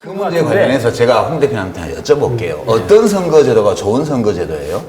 그 문제에 관련해서 제가 홍 대표한테 여쭤볼게요. 어떤 선거제도가 좋은 선거제도예요?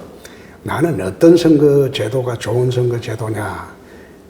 나는 어떤 선거 제도가 좋은 선거 제도냐.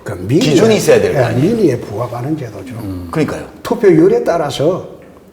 그 민의에, 기준이 있어야 될거 예, 아니에요? 민의에 부합하는 제도죠. 그러니까요. 투표율에 따라서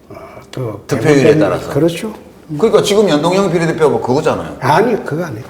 어, 그 득표율에 배분되는- 따라서. 그렇죠. 그러니까 지금 연동형 비례대표가 뭐 그거잖아요. 아니 그거 아니에요.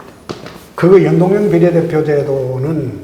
그거 연동형 비례대표 제도는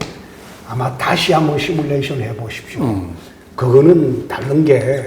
아마 다시 한번 시뮬레이션 해보십시오. 음. 그거는 다른 게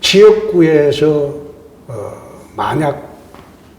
지역구에서 어, 만약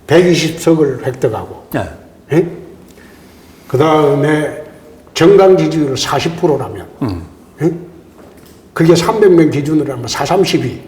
120석을 획득하고 네. 그 다음에 정당 지지율 40%라면 그게 300명 기준으로 하면 4, 32.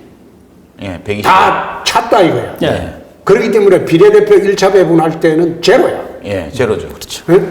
예, 120. 다 찼다 이거야. 예. 그렇기 때문에 비례대표 1차 배분할 때는 제로야. 예, 제로죠. 그렇죠. 예?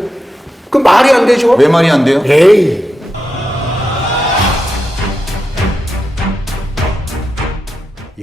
그 말이 안 되죠? 왜 말이 안 돼요? 에이.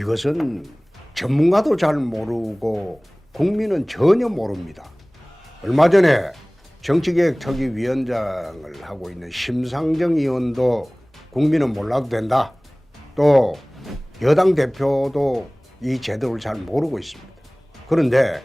이것은 전문가도 잘 모르고 국민은 전혀 모릅니다. 얼마 전에 정치개혁특위위원장을 하고 있는 심상정 의원도 국민은 몰라도 된다. 또 여당 대표도 이 제도를 잘 모르고 있습니다. 그런데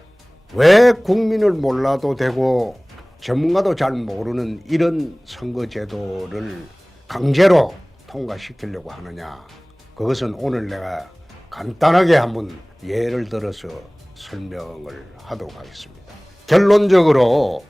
왜 국민을 몰라도 되고 전문가도 잘 모르는 이런 선거 제도를 강제로 통과시키려고 하느냐? 그것은 오늘 내가 간단하게 한번 예를 들어서 설명을 하도록 하겠습니다. 결론적으로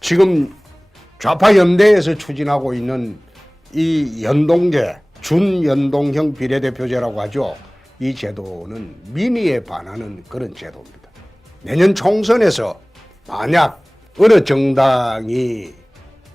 지금 좌파 연대에서 추진하고 있는 이 연동제, 준연동형 비례대표제라고 하죠. 이 제도는 민의에 반하는 그런 제도입니다. 내년 총선에서 만약 어느 정당이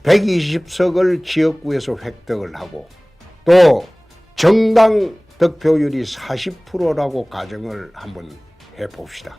120석을 지역구에서 획득을 하고 또 정당 득표율이 40%라고 가정을 한번 해봅시다.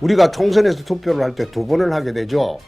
우리가 총선에서 투표를 할 때 두 번을 하게 되죠.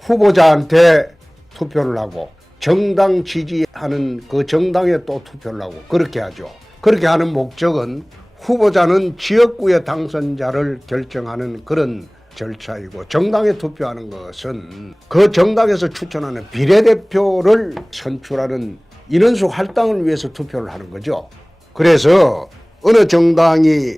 후보자한테 투표를 하고 정당 지지하는 그 정당에 또 투표를 하고 그렇게 하죠. 그렇게 하는 목적은 후보자는 지역구의 당선자를 결정하는 그런 절차이고 정당에 투표하는 것은 그 정당에서 추천하는 비례대표를 선출하는 인원수 할당을 위해서 투표를 하는 거죠. 그래서 어느 정당이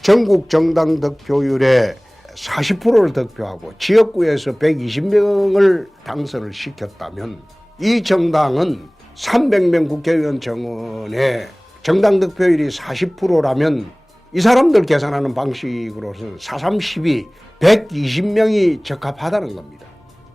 전국 정당 득표율의 40%를 득표하고 지역구에서 120명을 당선을 시켰다면 이 정당은 300명 국회의원 정원에 정당 득표율이 40%라면 이 사람들 계산하는 방식으로서는 432, 120명이 적합하다는 겁니다.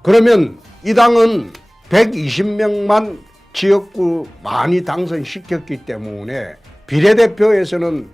그러면 이 당은 120명만 지역구 많이 당선시켰기 때문에 비례대표에서는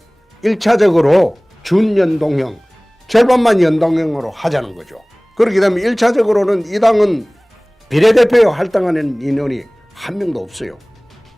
1차적으로 준연동형, 절반만 연동형으로 하자는 거죠. 그렇게 되면 1차적으로는 이 당은 비례대표에 할당하는 인원이 한 명도 없어요.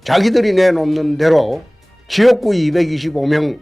자기들이 내놓는 대로 지역구 225명,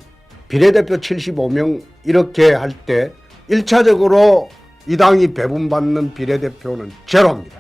비례대표 75명 이렇게 할 때 1차적으로 이 당이 배분받는 비례대표는 제로입니다.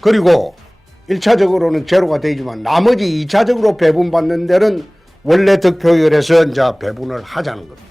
그리고 1차적으로는 제로가 되지만 나머지 2차적으로 배분받는 데는 원래 득표율에서 이제 배분을 하자는 겁니다.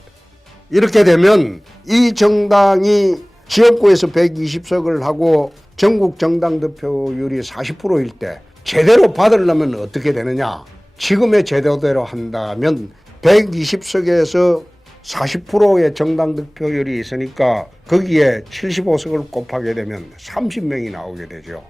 이렇게 되면 이 정당이 지역구에서 120석을 하고 전국 정당 득표율이 40%일 때 제대로 받으려면 어떻게 되느냐? 지금의 제도대로 한다면 120석에서 40%의 정당 득표율이 있으니까 거기에 75석을 곱하게 되면 30명이 나오게 되죠.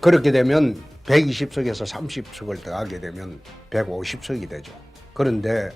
그렇게 되면 120석에서 30석을 더하게 되면 150석이 되죠. 그런데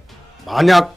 만약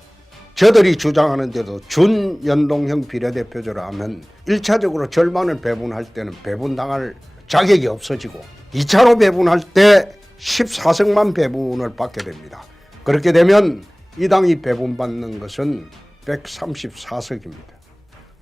저들이 주장하는 대로 준연동형 비례대표제로 하면 1차적으로 절반을 배분할 때는 배분당할 자격이 없어지고 2차로 배분할 때 14석만 배분을 받게 됩니다. 그렇게 되면 이 당이 배분받는 것은 134석입니다.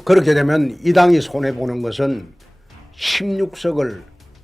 그렇게 되면 이 당이 손해보는 것은 16석을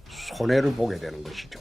손해를 보게 되는 것이죠.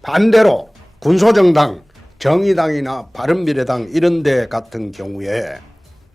반대로 군소정당, 정의당이나 바른미래당 이런 데 같은 경우에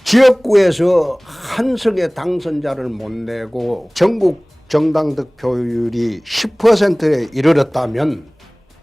지역구에서 한 석의 당선자를 못 내고 전국 정당 득표율이 10%에 이르렀다면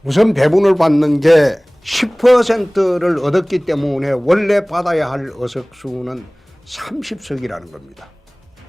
우선 배분을 받는 게 10%를 얻었기 때문에 원래 받아야 할 의석수는 30석이라는 겁니다.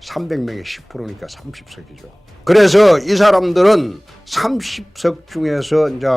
300명의 10%니까 30석이죠. 그래서 이 사람들은 30석 중에서 이제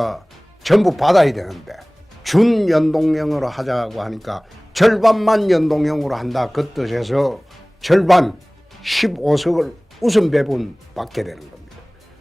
전부 받아야 되는데 준연동형으로 하자고 하니까 절반만 연동형으로 한다. 그 뜻에서 절반 15석을 우선 배분 받게 되는 겁니다.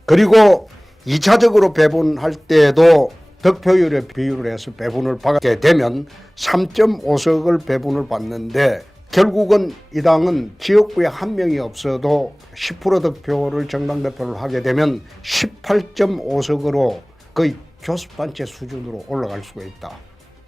그리고 2차적으로 배분할 때에도 득표율의 비율을 해서 배분을 받게 되면 3.5석을 배분을 받는데 결국은 이 당은 지역구에 한 명이 없어도 10% 득표를 정당 대표를 하게 되면 18.5석으로 거의 교섭단체 수준으로 올라갈 수가 있다.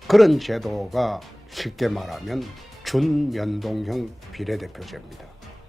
그런 제도가 쉽게 말하면 준연동형 비례대표제입니다.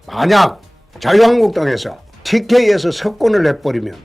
만약 자유한국당에서 TK에서 석권을 내버리면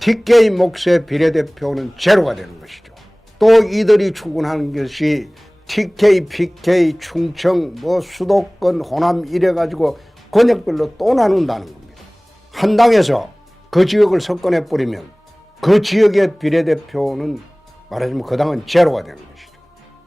TK 몫의 비례대표는 제로가 되는 것이죠. 또 이들이 추구하는 것이 TK, PK, 충청, 뭐 수도권, 호남 이래 가지고 권역별로 또 나눈다는 겁니다. 한 당에서 그 지역을 석권해 버리면 그 지역의 비례대표는 말하자면 그 당은 제로가 되는 것이죠.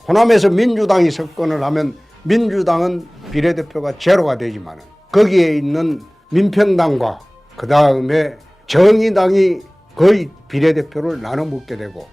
호남에서 민주당이 석권을 하면 민주당은 비례대표가 제로가 되지만 거기에 있는 민평당과 그 다음에 정의당이 거의 비례대표를 나눠 먹게 되고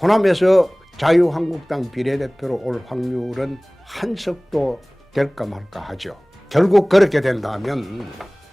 호남에서 자유한국당 비례대표로 올 확률은 한 석도 될까 말까 하죠. 결국 그렇게 된다면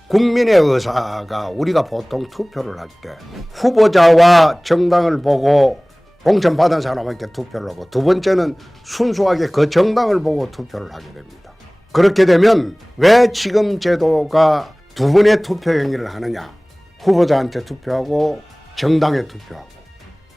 국민의 의사가 우리가 보통 투표를 할 때 후보자와 정당을 보고 공천받은 사람에게 투표를 하고 두 번째는 순수하게 그 정당을 보고 투표를 하게 됩니다. 그렇게 되면 왜 지금 제도가 두 번의 투표 행위를 하느냐? 후보자한테 투표하고 정당에 투표하고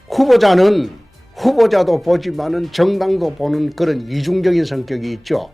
후보자는 후보자도 보지만은 정당도 보는 그런 이중적인 성격이 있죠.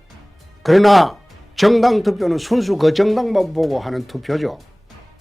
그러나 정당 투표는 순수 그 정당만 보고 하는 투표죠.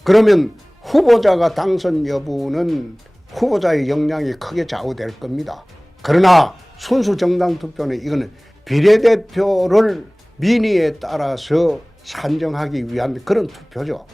그러면 후보자가 당선 여부는 후보자의 역량이 크게 좌우될 겁니다. 그러나 순수 정당 투표는 이거는 비례대표를 민의에 따라서 산정하기 위한 그런 투표죠.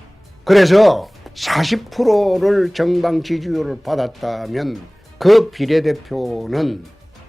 그래서 40%를 정당 지지율을 받았다면 그 비례대표는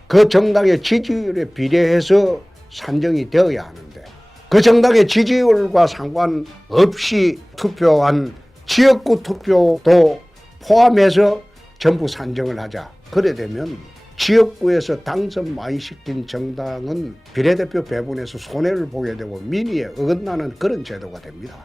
그 정당의 지지율에 비례해서 산정이 되어야 하는데 그 정당의 지지율과 상관없이 투표한 지역구 투표도 포함해서 전부 산정을 하자. 그래 되면 지역구에서 당선 많이 시킨 정당은 비례대표 배분에서 손해를 보게 되고 민의에 어긋나는 그런 제도가 됩니다.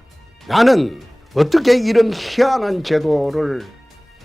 나는 어떻게 이런 희한한 제도를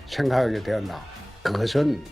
생각하게 되었나? 그것은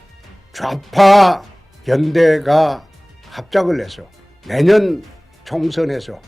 좌파 연대가 합작을 해서 내년 총선에서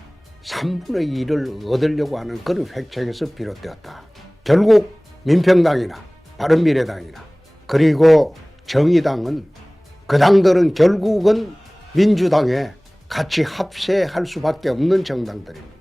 3분의 1을 얻으려고 하는 그런 획책에서 비롯되었다. 결국 민평당이나 바른미래당이나 그리고 정의당은 그 당들은 결국은 민주당에 같이 합세할 수밖에 없는 정당들입니다.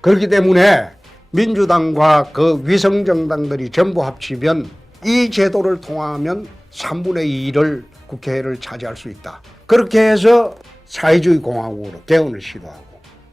그렇기 때문에 민주당과 그 위성 정당들이 전부 합치면 이 제도를 통하면 3분의 2를 국회를 차지할 수 있다. 그렇게 해서 사회주의 공화국으로 개헌을 시도하고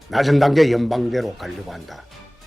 낮은 단계 연방제로 가려고 한다.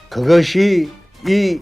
그것이 이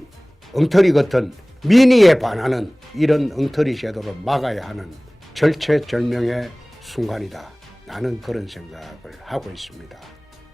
엉터리 같은 민의에 반하는 이런 엉터리 제도를 막아야 하는 절체절명의 순간이다. 나는 그런 생각을 하고 있습니다.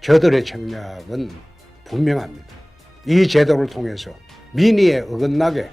저들의 책략은 분명합니다. 이 제도를 통해서 민의에 어긋나게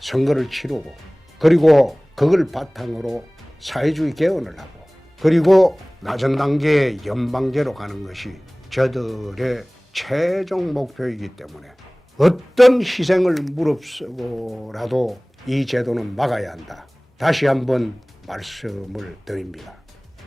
선거를 치르고 그리고 그걸 바탕으로 사회주의 개헌을 하고 그리고 낮은 단계의 연방제로 가는 것이 저들의 최종 목표이기 때문에 어떤 희생을 무릅쓰고라도 이 제도는 막아야 한다. 다시 한번 말씀을 드립니다.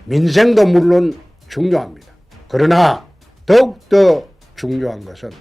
민생도 물론 중요합니다. 그러나 더욱더 중요한 것은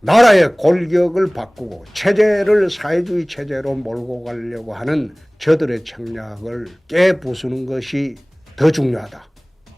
나라의 골격을 바꾸고 체제를 사회주의 체제로 몰고 가려고 하는 저들의 청략을 깨부수는 것이 더 중요하다.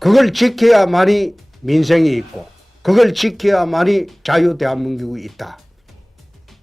그걸 지켜야만이 민생이 있고 그걸 지켜야만이 자유 대한민국이 있다.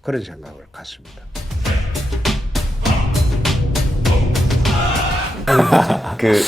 그런 생각을 갖습니다. 그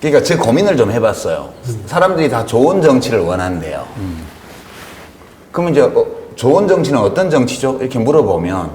그러니까 제 고민을 좀 해봤어요. 사람들이 다 좋은 정치를 원한대요. 그러면 이제 어, 좋은 정치는 어떤 정치죠? 이렇게 물어보면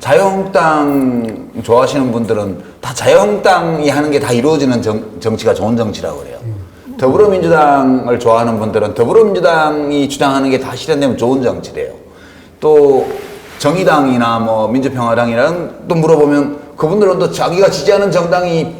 자유한국당 좋아하시는 분들은 다 자유한국당이 하는 게 다 이루어지는 정, 정치가 좋은 정치라고 그래요. 더불어민주당을 좋아하는 분들은 더불어민주당이 주장하는 게 다 실현되면 좋은 정치래요. 또 정의당이나 뭐 민주평화당이랑 또 물어보면 그분들은 또 자기가 지지하는 정당이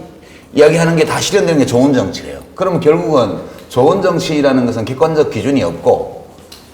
이야기하는 게 다 실현되는 게 좋은 정치래요. 그러면 결국은 좋은 정치라는 것은 객관적 기준이 없고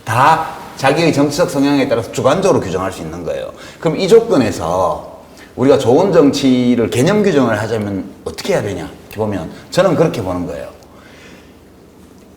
다 자기의 정치적 성향에 따라서 주관적으로 규정할 수 있는 거예요. 그럼 이 조건에서 우리가 좋은 정치를 개념 규정을 하자면 어떻게 해야 되냐? 이렇게 보면 저는 그렇게 보는 거예요.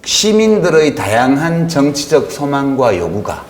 시민들의 다양한 정치적 소망과 요구가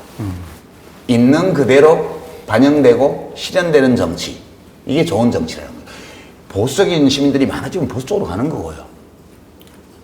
있는 그대로 반영되고 실현되는 정치. 이게 좋은 정치라는 거예요. 보수적인 시민들이 많아지면 보수 쪽으로 가는 거고요.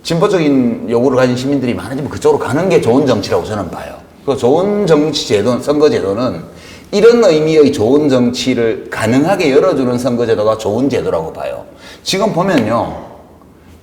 진보적인 요구를 가진 시민들이 많아지면 그쪽으로 가는 게 좋은 정치라고 저는 봐요. 그 좋은 정치 제도, 선거 제도는 이런 의미의 좋은 정치를 가능하게 열어주는 선거 제도가 좋은 제도라고 봐요. 지금 보면요.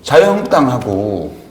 자유한국당하고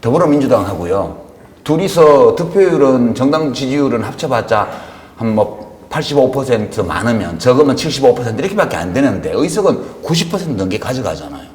더불어민주당하고요. 둘이서 득표율은 정당 지지율은 합쳐봤자 한 뭐 85% 많으면 적으면 75% 이렇게밖에 안 되는데 의석은 90% 넘게 가져가잖아요.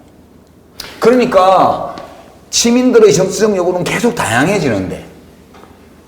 그러니까 시민들의 정치적 요구는 계속 다양해지는데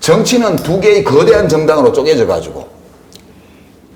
정치는 두 개의 거대한 정당으로 쪼개져 가지고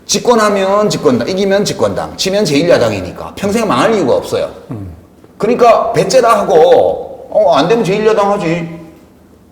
집권하면 집권당, 이기면 집권당, 치면 제1야당이니까 평생 망할 이유가 없어요. 그러니까 배째라 하고 어, 안 되면 제1야당 하지.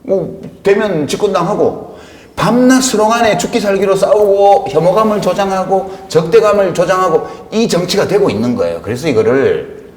뭐 되면 집권당 하고 밤낮 수롱안에 죽기 살기로 싸우고 혐오감을 조장하고 적대감을 조장하고 이 정치가 되고 있는 거예요. 그래서 이거를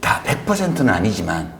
다 100%는 아니지만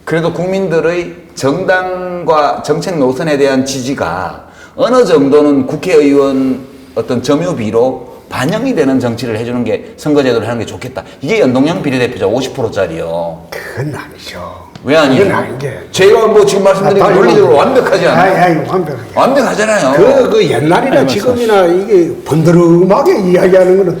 그래도 국민들의 정당과 정책 노선에 대한 지지가 어느 정도는 국회의원 어떤 점유비로 반영이 되는 정치를 해주는 게 선거제도를 하는 게 좋겠다. 이게 연동형 비례대표자 50%짜리요. 그건 아니죠. 왜 아니에요? 그건 아닌 게. 제가 뭐 지금 말씀드린 게 논리적으로 완벽하지 않아요? 아니, 아니, 완벽하게. 완벽하잖아요. 그, 그 옛날이나 지금이나 이게 번드름하게 이야기하는 거는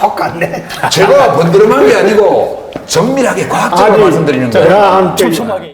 똑같네. 제가 번드름한 게 아니고 정밀하게 과학적으로 말씀드리는 거예요. 촘촘하게